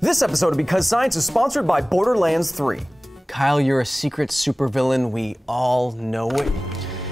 This episode of Because Science is sponsored by Borderlands 3. Kyle, you're a secret supervillain. We all know it.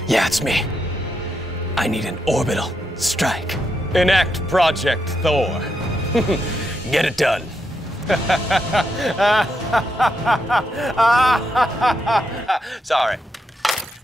Yeah, it's me. I need an orbital strike. Enact Project Thor. Get it done. Sorry.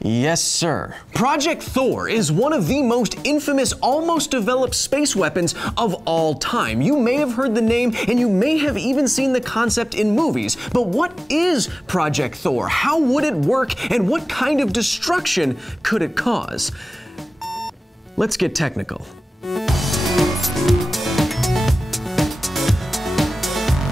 Yes, sir. Project Thor is one of the most infamous, almost developed space weapons of all time. You may have heard the name and you may have even seen the concept in movies. But what is Project Thor? How would it work? And what kind of destruction could it cause? Let's get technical.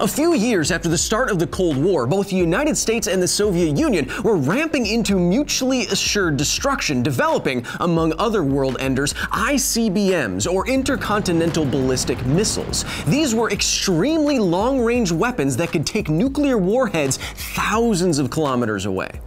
A few years after the start of the Cold War, both the United States and the Soviet Union were ramping into mutually assured destruction, developing, among other world enders, ICBMs, or intercontinental ballistic missiles. These were extremely long range weapons that could take nuclear warheads thousands of kilometers away.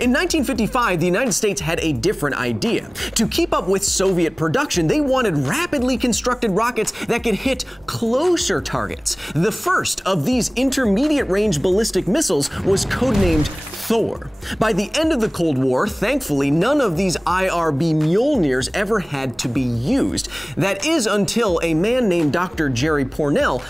In 1955, the United States had a different idea. To keep up with Soviet production, they wanted rapidly constructed rockets that could hit closer targets. The first of these intermediate range ballistic missiles was codenamed Thor. By the end of the Cold War, thankfully, none of these IRB Mjolnirs ever had to be used. That is until a man named Dr. Jerry Pournelle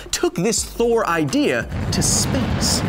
took this Thor idea to space.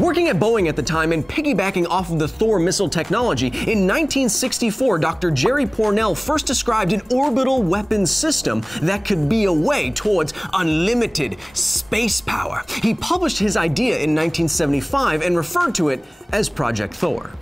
Working at Boeing at the time and piggybacking off of the Thor missile technology, in 1964, Dr. Jerry Pournelle first described an orbital weapons system that could be a way towards unlimited space power. He published his idea in 1975 and referred to it as Project Thor.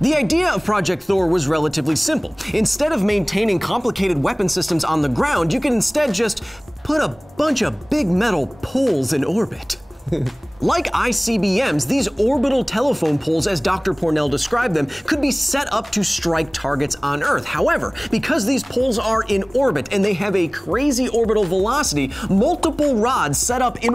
The idea of Project Thor was relatively simple. Instead of maintaining complicated weapon systems on the ground, you could instead just put a bunch of big metal poles in orbit. like ICBMs, these orbital telephone poles, as Dr. Pournelle described them, could be set up to strike targets on Earth. However, because these poles are in orbit and they have a crazy orbital velocity, multiple rods set up in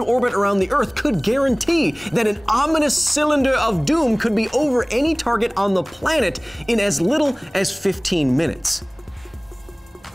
orbit around the Earth could guarantee that an ominous cylinder of doom could be over any target on the planet in as little as 15 minutes.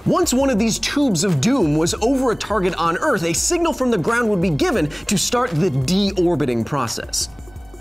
Once one of these tubes of doom was over a target on Earth, a signal from the ground would be given to start the deorbiting process.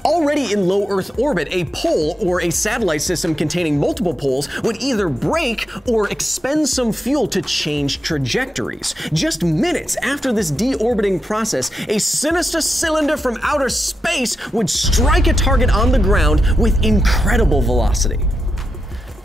Already in low Earth orbit, a pole or a satellite system containing multiple poles would either break or expend some fuel to change trajectories. Just minutes after this deorbiting process, a sinister cylinder from outer space would strike a target on the ground with incredible velocity.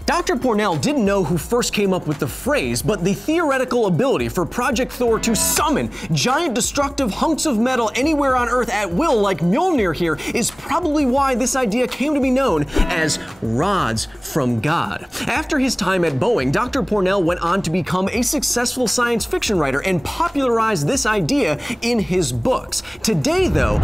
Dr. Pournelle didn't know who first came up with the phrase, but the theoretical ability for Project Thor to summon giant destructive hunks of metal anywhere on Earth at will, like Mjolnir here, is probably why this idea came to be known as rods from God. After his time at Boeing, Dr. Pournelle went on to become a successful science fiction writer and popularized this idea in his books. Today, though,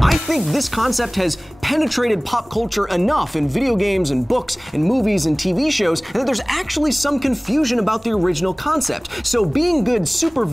I think this concept has penetrated pop culture enough in video games and books and movies and TV shows that there's actually some confusion about the original concept. So being good super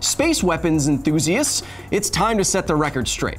space weapons enthusiasts, it's time to set the record straight.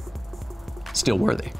Still worthy.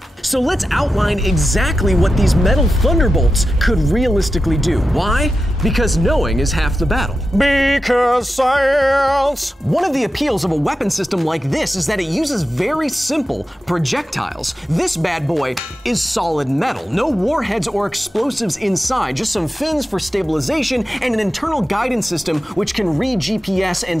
So let's outline exactly what these metal thunderbolts could realistically do. Why? Because knowing is half the battle. Because science! One of the appeals of a weapon system like this is that it uses very simple projectiles. This bad boy is solid metal. No warheads or explosives inside, just some fins for stabilization and an internal guidance system which can read GPS and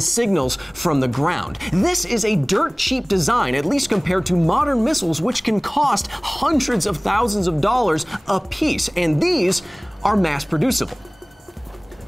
signals from the ground. This is a dirt cheap design, at least compared to modern missiles which can cost hundreds of thousands of dollars a piece, and these are mass producible.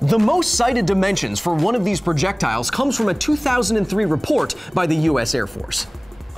The most cited dimensions for one of these projectiles comes from a 2003 report by the US Air Force.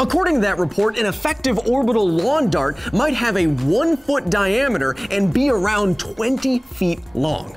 According to that report, an effective orbital lawn dart might have a one foot diameter and be around 20 feet long.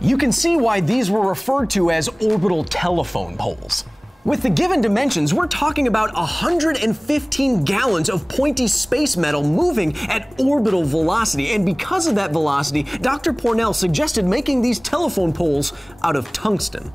You can see why these were referred to as orbital telephone poles. With the given dimensions, we're talking about 115 gallons of pointy space metal moving at orbital velocity. And because of that velocity, Dr. Pournelle suggested making these telephone poles out of tungsten.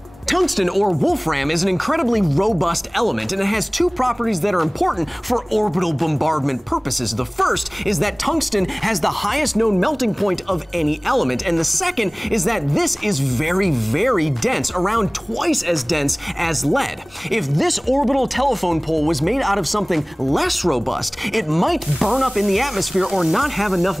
Tungsten, or wolfram, is an incredibly robust element, and it has two properties that are important for orbital bombardment purposes. The first is that tungsten has the highest known melting point of any element, and the second is that this is very, very dense, around twice as dense as lead. If this orbital telephone pole was made out of something less robust, it might burn up in the atmosphere or not have enough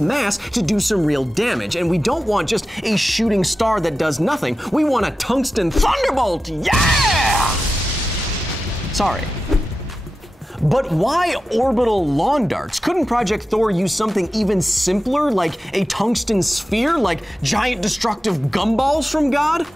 mass to do some real damage. And we don't want just a shooting star that does nothing. We want a tungsten thunderbolt. Yeah! Sorry. But why orbital lawn darts? Couldn't Project Thor use something even simpler, like a tungsten sphere, like giant destructive gumballs from God?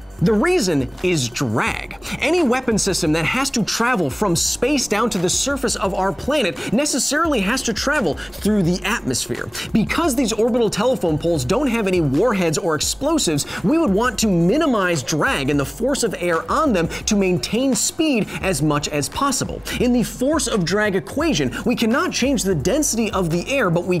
The reason is drag. Any weapon system that has to travel from space down to the surface of our planet necessarily has to travel through the atmosphere. Because these orbital telephone poles don't have any warheads or explosives, we would want to minimize drag and the force of air on them to maintain speed as much as possible. In the force of drag equation, we cannot change the density of the air, but we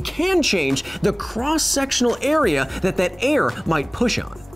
can change the cross-sectional area that that air might push on.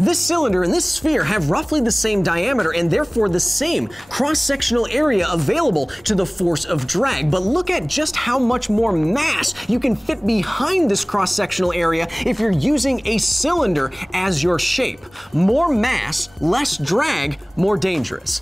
This cylinder and this sphere have roughly the same diameter and therefore the same cross-sectional area available to the force of drag. But look at just how much more mass you can fit behind this cross-sectional area if you're using a cylinder as your shape. More mass, less drag, more dangerous.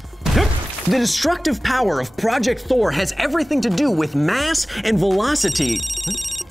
The destructive power of Project Thor has everything to do with mass and velocity.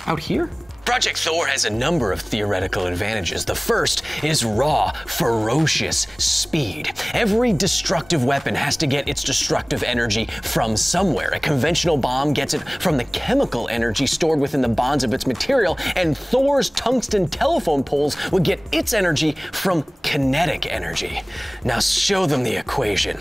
Out here? Project Thor has a number of theoretical advantages. The first is raw, ferocious speed. Every destructive weapon has to get its destructive energy from somewhere. A conventional bomb gets it from the chemical energy stored within the bonds of its material, and Thor's tungsten telephone poles would get its energy from kinetic energy. Now show them the equation.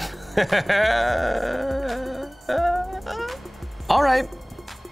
All right.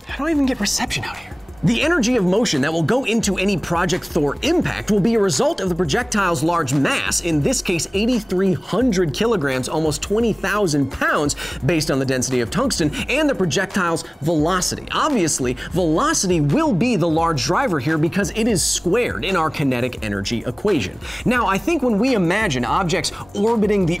How do I even get reception out here? The energy of motion that will go into any Project Thor impact will be a result of the projectile's large mass, in this case 8,300 kilograms, almost 20,000 pounds, based on the density of tungsten, and the projectile's velocity. Obviously, velocity will be the large driver here because it is squared in our kinetic energy equation. Now, I think when we imagine objects orbiting the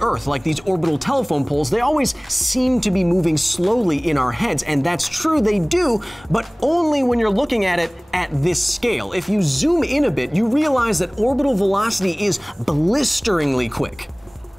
Earth, like these orbital telephone poles, they always seem to be moving slowly in our heads, and that's true, they do, but only when you're looking looking at it at this scale. If you zoom in a bit, you realize that orbital velocity is blisteringly quick.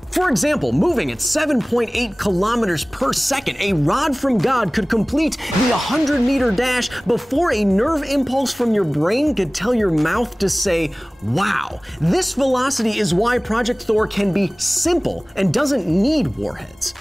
For example, moving at 7.8 kilometers per second, a rod from God could complete the 100 meter dash before a nerve impulse from your brain could tell your mouth to say, wow. This velocity is why Project Thor can be simple and doesn't need warheads.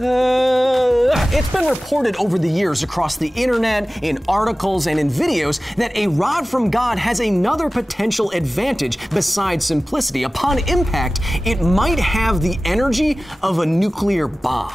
Uh, it's been reported over the years across the internet, in articles, and in videos that a rod from God has another potential advantage besides simplicity. Upon impact, it might have the energy of a nuclear bomb.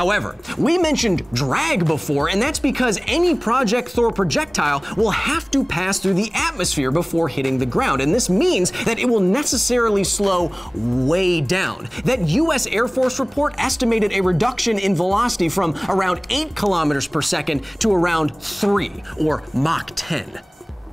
However, we mentioned drag before, and that's because any Project Thor projectile will have to pass through the atmosphere before hitting the ground, and this means that it will necessarily slow way down. That US Air Force report estimated a reduction in velocity from around 8 kilometers per second to around 3, or Mach 10.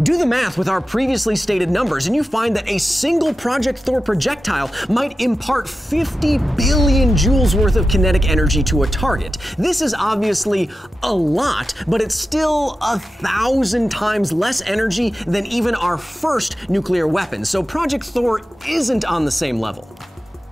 Do the math with our previously stated numbers, and you find that a single Project Thor projectile might impart 50 billion joules worth of kinetic energy to a target. This is obviously a lot, but it's still a thousand times less energy than even our first nuclear weapon, so Project Thor isn't on the same level.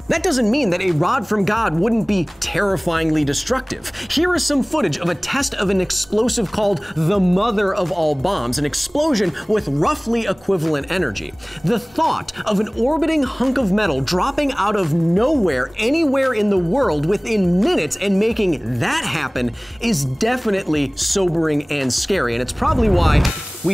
That doesn't mean that a rod from God wouldn't be terrifyingly destructive. Here is some footage of a test of an explosive called the mother of all bombs, an explosion with roughly equivalent energy. The thought of an orbiting hunk of metal dropping out of nowhere anywhere in the world within minutes and making that happen is definitely sobering and scary, and it's probably why we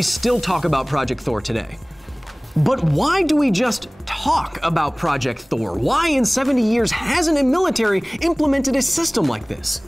still talk about Project Thor today. But why do we just talk about Project Thor? Why in 70 years hasn't a military implemented a system like this?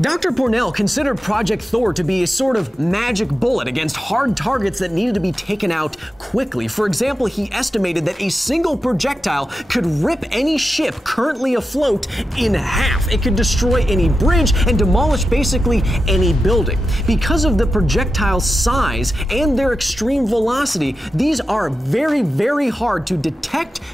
Dr. Pournelle considered Project Thor to be a sort of magic bullet against hard targets that needed to be taken out quickly. For example, he estimated that a single projectile could rip any ship currently afloat in half. It could destroy any bridge and demolish basically any building. Because of the projectile size and their extreme velocity, these are very, very hard to detect,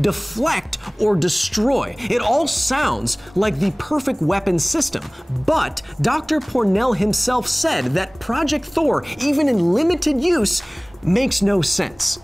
deflect, or destroy. It all sounds like the perfect weapon system, but Dr. Pournelle himself said that Project Thor, even in limited use, makes no sense.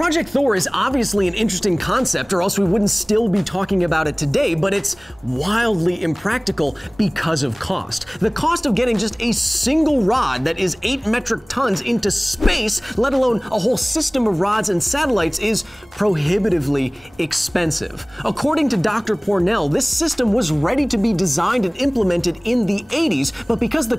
Project Thor is obviously an interesting concept, or else we wouldn't still be talking about it today, but it's wildly impractical because of cost. The cost of getting just a single rod that is 8 metric tons into space, let alone a whole system of rods and satellites, is prohibitively expensive. According to Dr. Pournelle, this system was ready to be designed and implemented in the 80s, but because the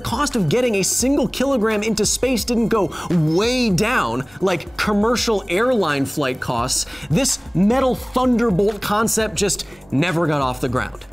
cost of getting a single kilogram into space didn't go way down like commercial airline flight costs, this metal thunderbolt concept just never got off the ground.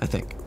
I think.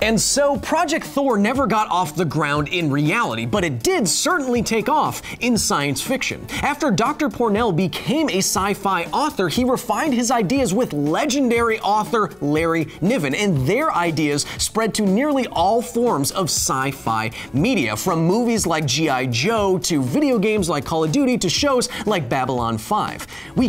And so Project Thor never got off the ground in reality, but it did certainly take off in science fiction. After Dr. Pournelle became a sci fi author, he refined his ideas with legendary author Larry Niven, and their ideas spread to nearly all forms of sci fi media, from movies like G.I. Joe to video games like Call of Duty to shows like Babylon 5. We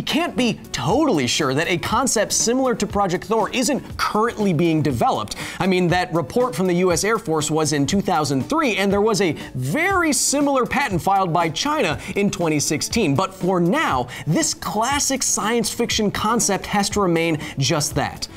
can't be totally sure that a concept similar to Project Thor isn't currently being developed. I mean, that report from the US Air Force was in 2003, and there was a very similar patent filed by China in 2016. But for now, this classic science fiction concept has to remain just that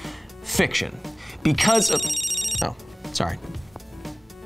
fiction. Because of. Oh, sorry.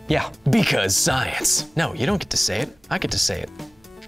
Yeah, because science. No, you don't get to say it. I get to say it.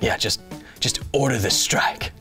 Yeah, just just order the strike.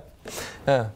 嗯。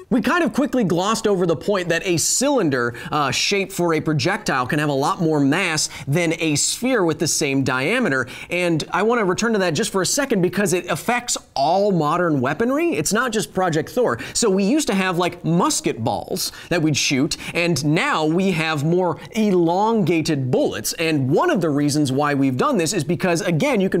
We kind of quickly glossed over the point that a cylinder uh, shaped for a projectile can have a lot more mass than a sphere with the same diameter. And I want to return to that just for a second because it affects all modern weaponry. It's not just Project Thor. So we used to have like musket balls that we'd shoot, and now we have more elongated bullets. And one of the reasons why we've done this is because, again, you can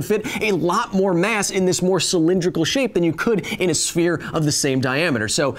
fit a lot more mass in this more cylindrical shape than you could in a sphere of the same diameter. So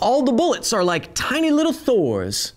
all the bullets are like tiny little Thors.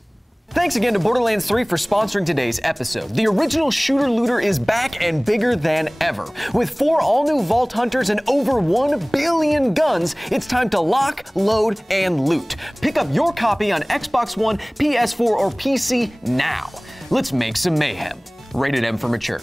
Thanks again to Borderlands 3 for sponsoring today's episode. The original shooter looter is back and bigger than ever. With four all new Vault Hunters and over 1 billion guns, it's time to lock, load, and loot. Pick up your copy on Xbox One, PS4, or PC now. Let's make some mayhem. Rated M for mature.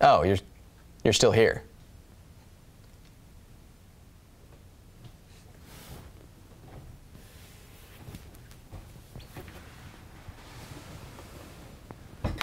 Oh, you're, you're still here.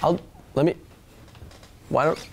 I'll let me. Why don't?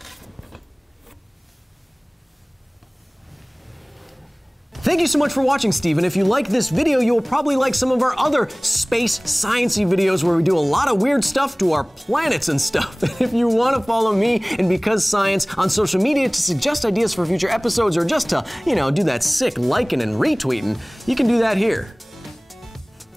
Thank you so much for watching, Steven. If you like this video, you'll probably like some of our other space sciencey videos where we do a lot of weird stuff to our planets and stuff. If you want to follow me and Because Science on social media to suggest ideas for future episodes or just to, you know, do that sick liking and retweeting, you can do that here.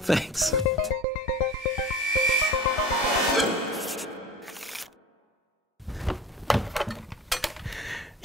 Thanks.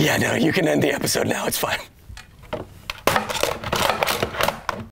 Yeah, no, you can end the episode now. It's fine.